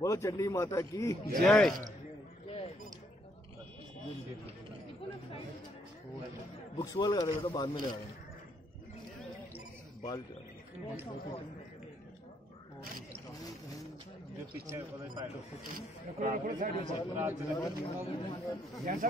बोलो चंडी माता की। जय। बुक्स वाले लगा देगा तो बाद में लगा देना बाल क्या यांचा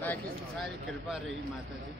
बाकी सारी कृपा रही माता जी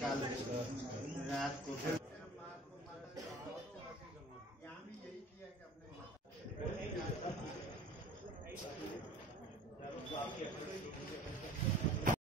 काल रात को